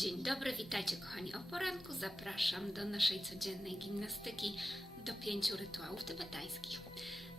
Dzień dobry, witajcie kochani o poranku. Zapraszam do naszej codziennej gimnastyki do pięciu rytuałów tybetańskich.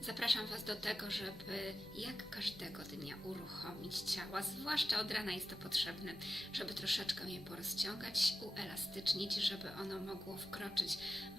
Zapraszam Was do tego, żeby jak każdego dnia uruchomić ciała, zwłaszcza od rana jest to potrzebne, żeby troszeczkę je porozciągać, uelastycznić, żeby ono mogło wkroczyć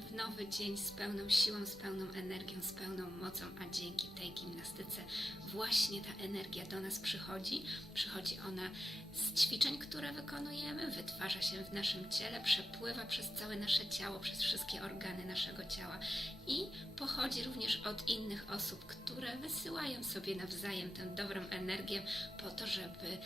w nowy dzień z pełną siłą, z pełną energią, z pełną mocą, a dzięki tej gimnastyce właśnie ta energia do nas przychodzi. Przychodzi ona z ćwiczeń, które wykonujemy, wytwarza się w naszym ciele, przepływa przez całe nasze ciało, przez wszystkie organy naszego ciała i pochodzi również od innych osób, które wysyłają sobie nawzajem tę dobrą energię po to, żeby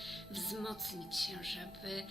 wzmocnić się, żeby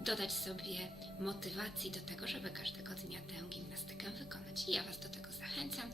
dodać sobie motywacji do tego, żeby każdego dnia tę gimnastykę wykonać. I ja Was do tego zachęcam.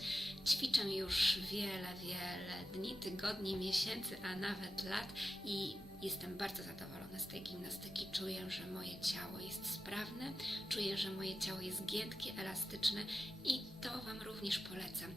Ćwiczę już wiele, wiele dni, tygodni, miesięcy, a nawet lat i jestem bardzo zadowolona z tej gimnastyki. Czuję, że moje ciało jest sprawne, czuję, że moje ciało jest giętkie, elastyczne i to Wam również polecam,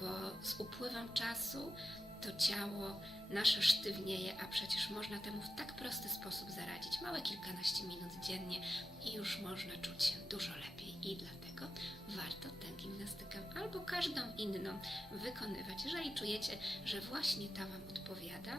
bo z upływem czasu to ciało nasze sztywnieje, a przecież można temu w tak prosty sposób zaradzić. Małe kilkanaście minut dziennie i już można czuć się dużo lepiej. I dlatego warto tę gimnastykę albo każdą inną wykonywać. Jeżeli czujecie, że właśnie ta Wam odpowiada,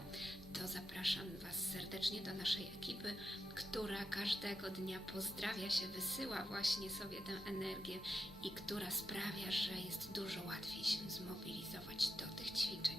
to zapraszam Was serdecznie do naszej ekipy, która każdego dnia pozdrawia się, wysyła właśnie sobie tę energię i która sprawia, że jest dużo łatwiej się zmobilizować do tych ćwiczeń.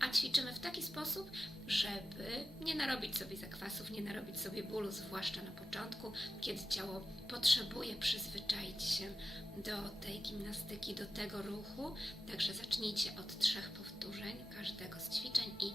A ćwiczymy w taki sposób, żeby nie narobić sobie zakwasów, nie narobić sobie bólu, zwłaszcza na początku, kiedy ciało potrzebuje przyzwyczaić się do tej gimnastyki, do tego ruchu. Także zacznijcie od trzech powtórzeń każdego z ćwiczeń i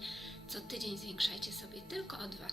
co tydzień zwiększajcie sobie tylko o dwa,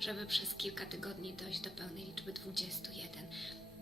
żeby przez kilka tygodni dojść do pełnej liczby 21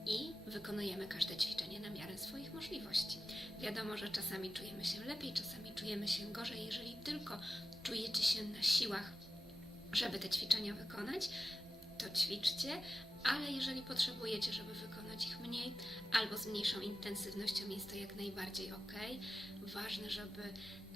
i wykonujemy każde ćwiczenie na miarę swoich możliwości. Wiadomo, że czasami czujemy się lepiej, czasami czujemy się gorzej. Jeżeli tylko czujecie się na siłach, żeby te ćwiczenia wykonać, to ćwiczcie, ale jeżeli potrzebujecie, żeby wykonać ich mniej albo z mniejszą intensywnością, jest to jak najbardziej ok. Ważne, żeby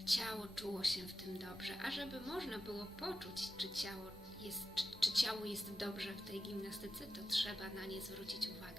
ciało czuło się w tym dobrze, a żeby można było poczuć, czy ciało jest, czy, czy ciało jest dobrze w tej gimnastyce, to trzeba na nie zwrócić uwagę.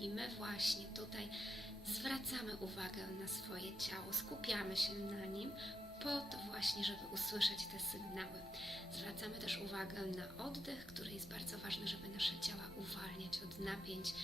I my właśnie tutaj zwracamy uwagę na swoje ciało, skupiamy się na nim, po to właśnie, żeby usłyszeć te sygnały. Zwracamy też uwagę na oddech, który jest bardzo ważny, żeby nasze ciała uwalniać od napięć,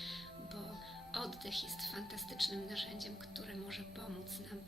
bo oddech jest fantastycznym narzędziem, które może pomóc nam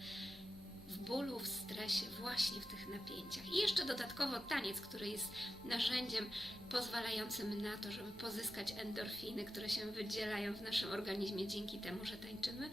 w bólu, w stresie, właśnie w tych napięciach. I jeszcze dodatkowo taniec, który jest narzędziem pozwalającym na to, żeby pozyskać endorfiny, które się wydzielają w naszym organizmie dzięki temu, że tańczymy,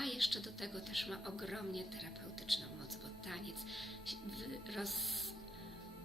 a jeszcze do tego też ma ogromnie terapeutyczną moc, bo taniec roz,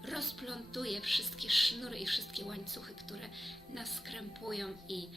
rozplątuje wszystkie sznury i wszystkie łańcuchy, które nas krępują i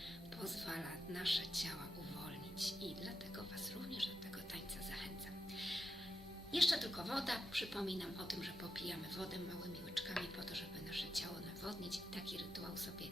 pozwala nasze ciała uwolnić. I dlatego Was również do tego tańca zachęcam. Jeszcze tylko woda. Przypominam o tym, że popijamy wodę małymi łyczkami po to, żeby nasze ciało nawodnić. Taki rytuał sobie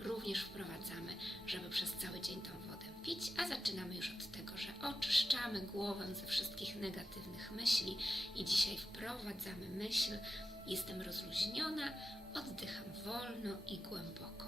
również wprowadzamy, żeby przez cały dzień tą wodę pić. A zaczynamy już od tego, że oczyszczamy głowę ze wszystkich negatywnych myśli i dzisiaj wprowadzamy myśl jestem rozluźniona, oddycham wolno i głęboko.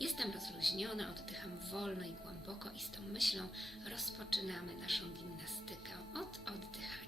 Jestem rozluźniona, oddycham wolno i głęboko i z tą myślą rozpoczynamy naszą gimnastykę od oddychania.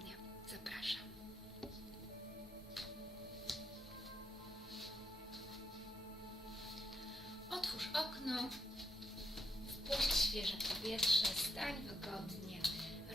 Świeże powietrze, stań wygodnie,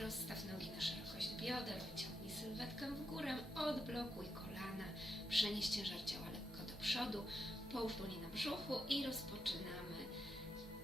rozstaw nogi na szerokość bioder, wyciągnij sylwetkę w górę, odblokuj kolana, przenieś ciężar ciała lekko do przodu, połóż dłonie na brzuchu i rozpoczynamy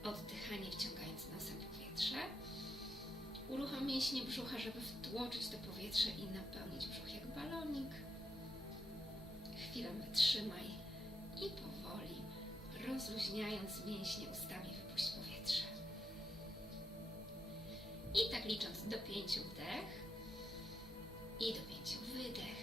oddychanie wciągając nosem powietrze. Uruchom mięśnie brzucha, żeby wtłoczyć to powietrze i napełnić brzuch jak balonik. Chwilę wytrzymaj i powoli, rozluźniając mięśnie ustami, do pięciu wdech i do pięciu wydech,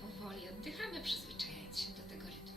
powoli oddychamy, przyzwyczajając się do tego rytmu.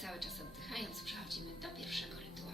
Cały czas oddychając przechodzimy do pierwszego rytuału.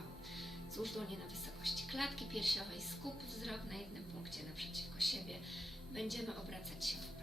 Złóż dłonie na wysokości klatki piersiowej, skup wzrok na jednym punkcie naprzeciwko siebie. Będziemy obracać się w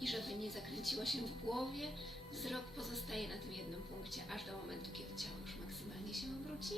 i żeby nie zakręciło się w głowie, wzrok pozostaje na tym jednym punkcie, aż do momentu, kiedy ciało już maksymalnie się obróci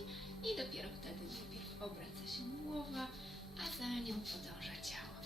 i dopiero wtedy najpierw obraca się głowa, a za nią podąża ciało.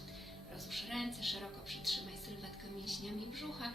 Rozłóż ręce, szeroko przytrzymaj sylwetkę mięśniami brzucha,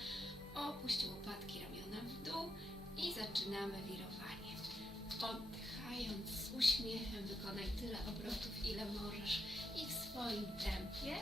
opuść łopatki ramiona w dół i zaczynamy wirowanie. Oddychając z uśmiechem wykonaj tyle obrotów, ile możesz i w swoim tempie.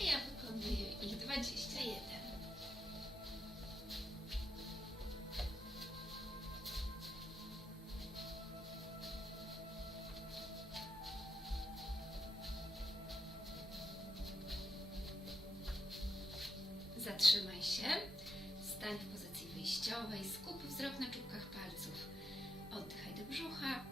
A Ja wykonuję ich 21.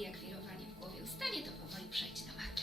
Jak wirowanie w głowie ustanie, to powoli przejdź na matę.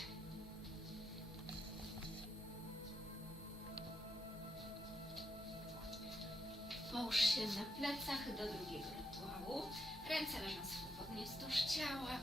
Połóż się na plecach do drugiego rytuału. Ręce leżą swobodnie wzdłuż ciała.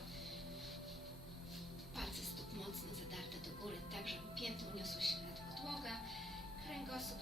Palce stóp mocno zadarte do góry, tak żeby pięty uniosły się nad podłogę. Kręgosłup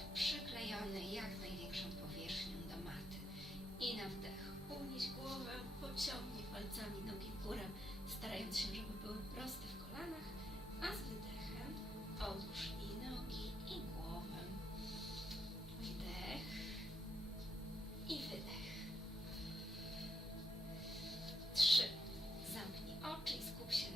starając się,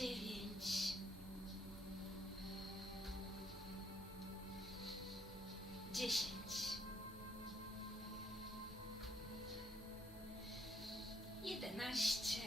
Dziewięć. Dziesięć. Jedenaście.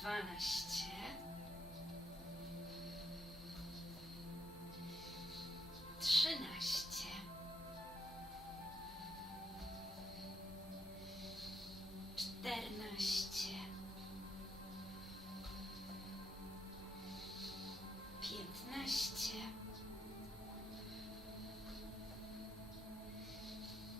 Dwanaście.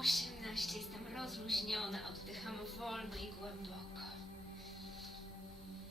18 jestem rozluźniona, oddycham wolno i głęboko.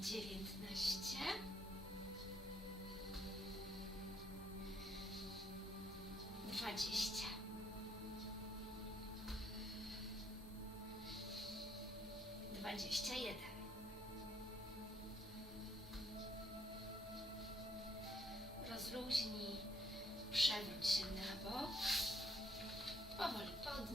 19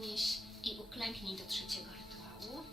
podnieś i uklęknij do trzeciego rytuału.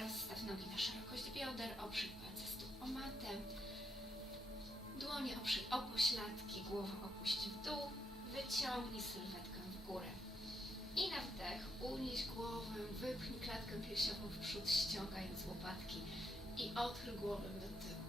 Rozstaw nogi na szerokość bioder, oprzyj palce stóp o matę. Dłonie oprzyj o pośladki, głowę opuść w dół. Wyciągnij sylwetkę w górę. I na wdech unieś głowę, wypchnij klatkę piersiową w przód, ściągając łopatki i odchyl głowę do tyłu.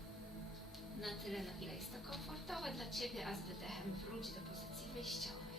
Na tyle, na ile jest to komfortowe dla Ciebie, a z wydechem wróć do pozycji wyjściowej.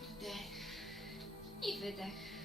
Wdech i wydech.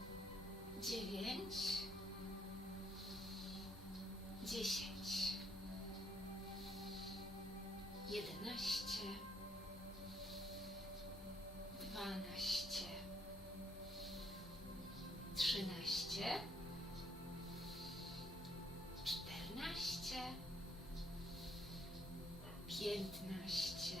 piętnaście,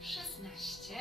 szesnaście,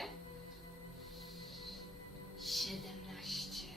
siedemnaście,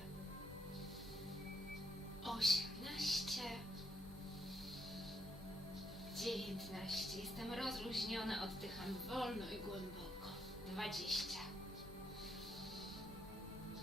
osiemnaście, dziewiętnaście. Jestem rozluźniona, oddycham wolno i głęboko. Dwadzieścia,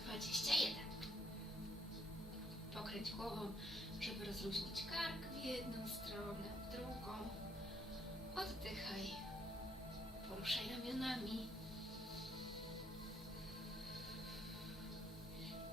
dwadzieścia jeden. Pokręć głową, żeby rozluźnić kark w jedną stronę Poruszaj ramionami.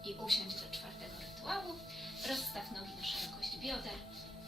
I usiądź do czwartego rytuału. Rozstaw nogi na szerokość bioder.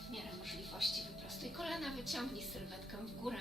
W miarę możliwości wyprostuj kolana, wyciągnij sylwetkę w górę.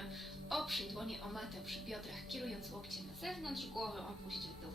Oprzyj dłonie o matę przy biodrach, kierując łokcie na zewnątrz, głowę opuść w dół.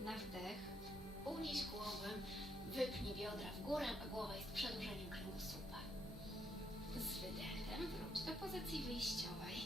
Na wdech unieś głowę, wypnij biodra w górę, a głowa jest przedłużeniem kręgosłupa. Z wydechem wróć do pozycji wyjściowej.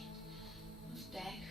Wdech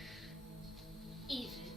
i wydech.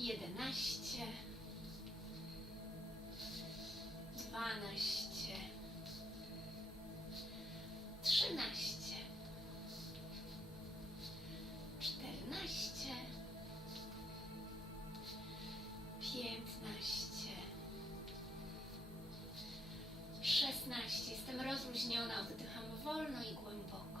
Wolno i głęboko.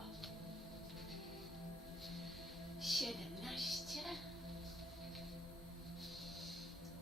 Siedemnaście,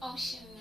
osiemnaście,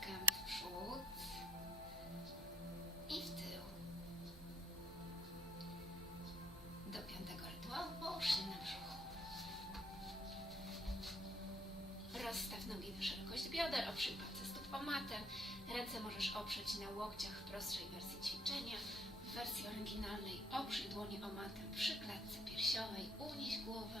możesz oprzeć na łokciach w prostszej wersji ćwiczenia. W wersji oryginalnej oprzyj dłonie o matę przy klatce piersiowej, unieś głowę,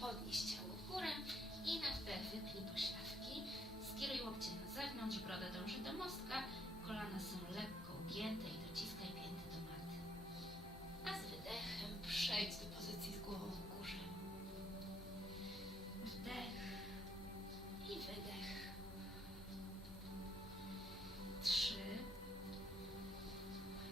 podnieś ciało w górę i na wdech wypnij pośladki. Skieruj łokcie na zewnątrz, broda dąży do mostka,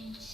change.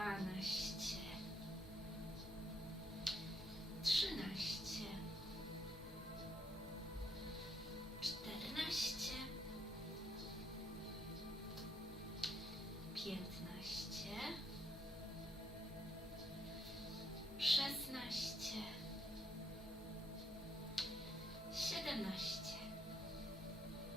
Dwanaście,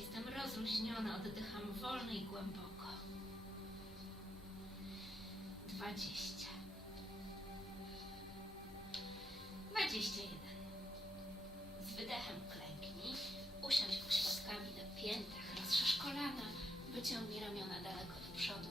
Jestem rozluźniona, oddycham wolno i głęboko. Dwadzieścia. Dwadzieścia jeden. Z wydechem klęknij, usiądź pośladkami na piętach, rozszerz kolana, wyciągnij ramiona daleko do przodu,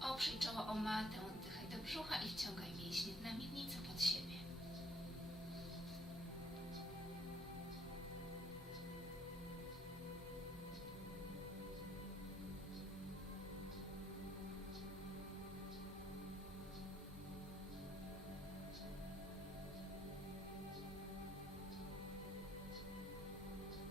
oprzyj czoło o matę, oddychaj do brzucha i wciągaj mięśnie na miednicę pod siebie.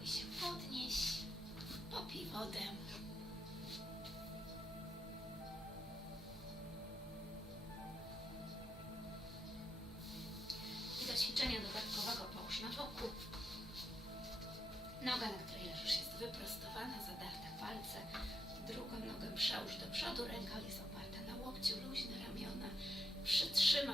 Spróbuj się podnieść. Popij wodę.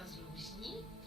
Rozluźnij. I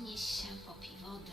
Podnieś się, popij wodę.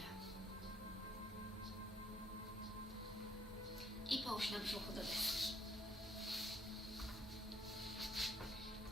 I połóż na brzuchu do deski.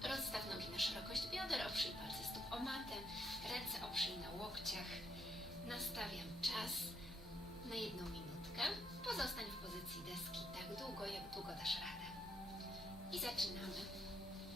Rozstaw nogi na szerokość bioder, oprzyj palce stóp o matę, ręce oprzyj na łokciach. Nastawiam czas na jedną minutkę. Pozostań w pozycji deski tak długo, jak długo dasz radę. I zaczynamy.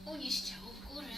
Unieś ciało w górę,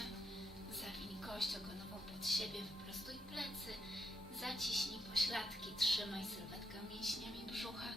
zawinij kość ogonową pod siebie, wyprostuj plecy, zaciśnij pośladki, trzymaj sylwetkę mięśniami brzucha,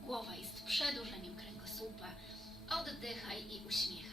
głowa jest przedłużeniem kręgosłupa, oddychaj i uśmiechaj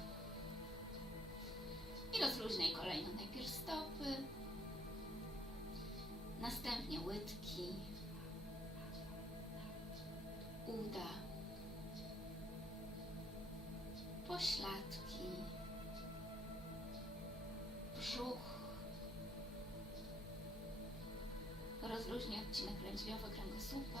Rozluźnij odcinek lędźwiowy kręgosłupa,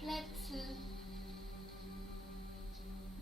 plecy,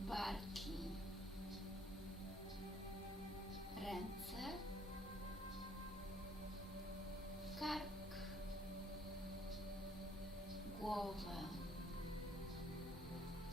barki, ręce, kark, głowę.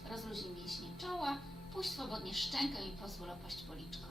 Rozluźnij mięśnie czoła, puść swobodnie szczękę i pozwól opaść policzkom.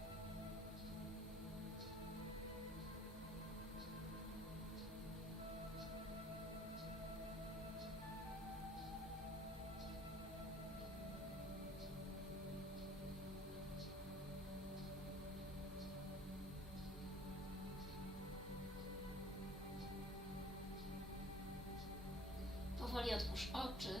Otwórz oczy.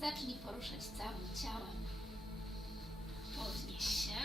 Zacznij poruszać całym ciałem. Podnieś się.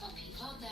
Popij wodę.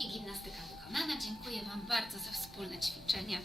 I gimnastyka wykonana. Dziękuję Wam bardzo za wspólne ćwiczenia.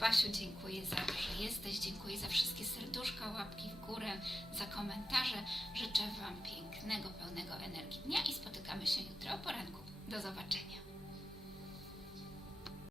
Basiu, dziękuję za to, że jesteś. Dziękuję za wszystkie serduszka, łapki w górę, za komentarze. Życzę Wam pięknego, pełnego energii dnia i spotykamy się jutro o poranku. Do zobaczenia.